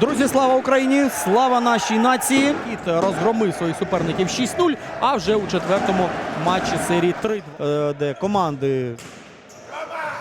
Друзі, слава Україні! Слава нашій нації! Кіт розгромив своїх суперників 6-0, а вже у четвертому матчі серії 3, е, де команди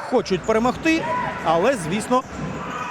хочуть перемогти, але, звісно,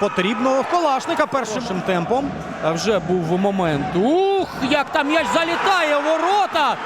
потрібно Колашника першим темпом. Вже був момент. Ух, як там м'яч залітає в ворота!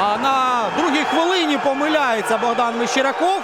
А на другій хвилині помиляється Богдан Мещеряков.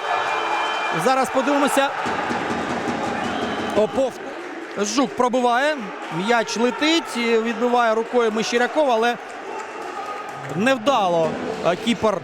Зараз подивимося. Опов. Жук пробиває. М'яч летить, відбиває рукою Мещеряков, але невдало кіпер.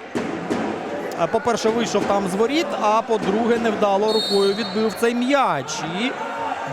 По-перше, вийшов там з воріт, а по-друге, невдало рукою відбив цей м'яч. І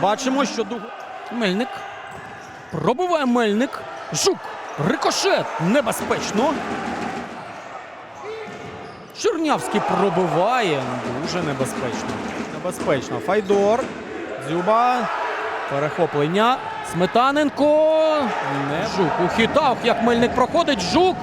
бачимо, що дуг... Мельник. Пробиває Мельник. Жук. Рикошет. Небезпечно. Чернявський пробиває. Дуже небезпечно. Небезпечно. Файдор. Дзюба. Перехоплення. Сметаненко. Не жук. Ухитав, як Мельник проходить. Жук.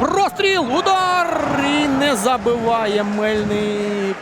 Простріл. Удар. І не забиває Мельник.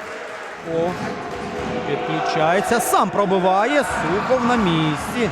О. Підключається. Сам пробиває. Сухов на місці.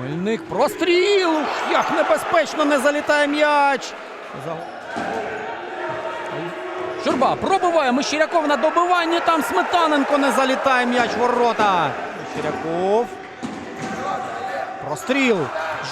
Мельник. Простріл. Як небезпечно не залітає м'яч. Щурба пробиває Мещеряков на добиванні. Там Сметаненко не залітає м'яч ворота. Мещеряков. Простріл.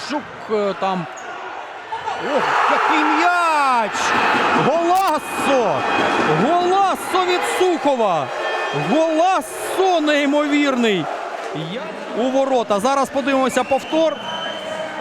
Жук е, там. Ох, який м'яч! Голассо! Голассо від Сухова! Голассо неймовірний! У ворота. Зараз подивимося повтор.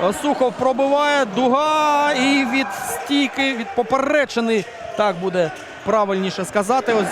Е, Сухов пробиває, дуга і від стійки, від поперечини. Так буде правильніше сказати. Ось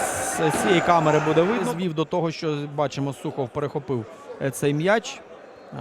з цієї камери буде видно. Звів до того, що бачимо, Сухов перехопив е, цей м'яч.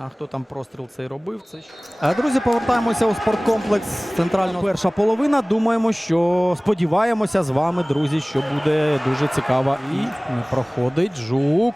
А хто там простріл цей робив? Це Е, Друзі, повертаємося у спорткомплекс центрального перша половина. Думаємо, що сподіваємося з вами, друзі, що буде дуже цікава. І не проходить жук.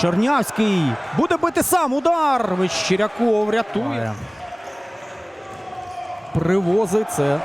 Чернявський буде бити сам удар. Вещеряков рятує. Привозить це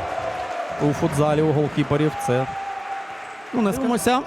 у футзалі у голкіперів. Це ну не скимося.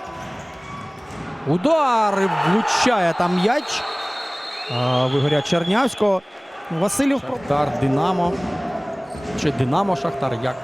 Удар влучає там м'яч. Вигоря Чернявського. Василів Шахтар, Динамо. Чи Динамо Шахтар, як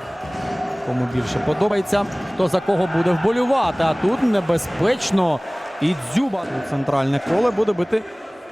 кому більше подобається. Хто за кого буде вболювати. А тут небезпечно. І дзюба центральне коле буде бити.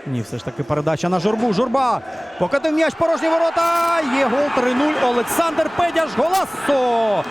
Ні, все ж таки передача на журбу. Журба. Покатив м'яч порожні ворота. Є гол 3-0. Олександр Педяш. Голасо.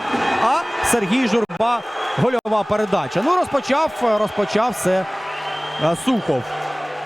А Сергій Журба. Гольова передача. Ну, розпочав, розпочав все е, Сухов.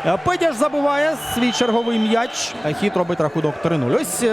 Е, Педяш забиває свій черговий м'яч. Е, Хід робить рахунок 3-0. Ось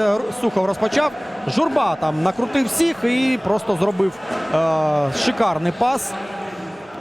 Сухов розпочав. Журба там накрутив всіх і просто зробив е, шикарний пас.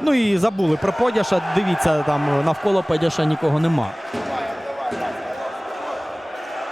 Ну і забули про Подяша. Дивіться, там навколо Педяша нікого нема.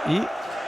І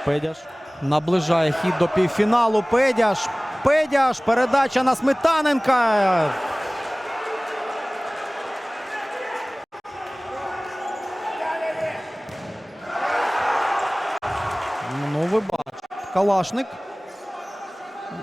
Педяш наближає хід до півфіналу. Педяш. Педяш. Передача на Сметаненка. Ну, ви бачите. Калашник.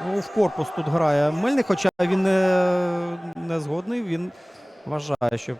Ну, в корпус тут грає Мельник, хоча він не, не згодний. Він вважає, що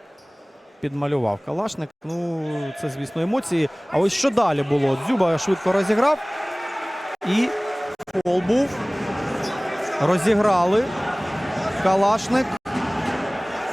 підмалював Калашник. Ну, це, звісно, емоції. А ось що далі було? Дзюба швидко розіграв. І фол був. Розіграли. Калашник.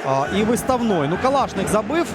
А, і виставной. Ну, Калашник забив.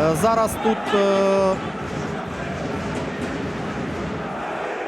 Е, Зараз тут. Е,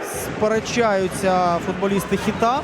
Сперечаються футболісти хіта.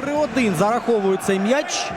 Три-один зараховують цей м'яч.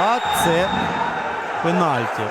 А це пенальті.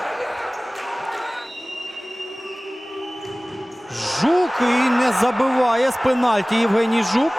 Жук і не забиває з пенальті Євгеній Жук,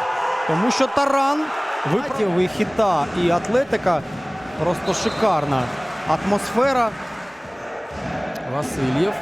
тому що таран виправив і хіта і атлетика. Просто шикарна атмосфера. Васильєв.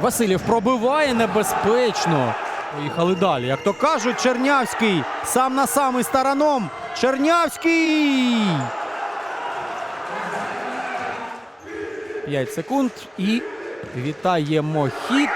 Васильєв пробиває небезпечно. Поїхали далі. Як то кажуть, Чернявський сам на сам із тараном. Чернявський! 5 секунд і вітаємо хід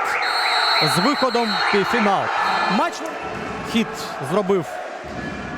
з виходом в півфінал. Матч хід зробив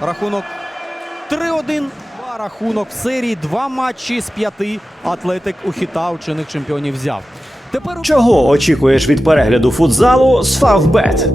рахунок 3-1. Два Рахунок в серії два матчі з п'яти атлетик у хіта у чинних чемпіонів взяв. Тепер Чого очікуєш від перегляду футзалу з Фавбет?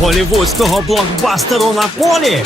голівудського блокбастеру на полі.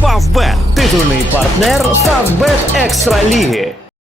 Фавбет. Титульний партнер Фавбет Екстра Ліги.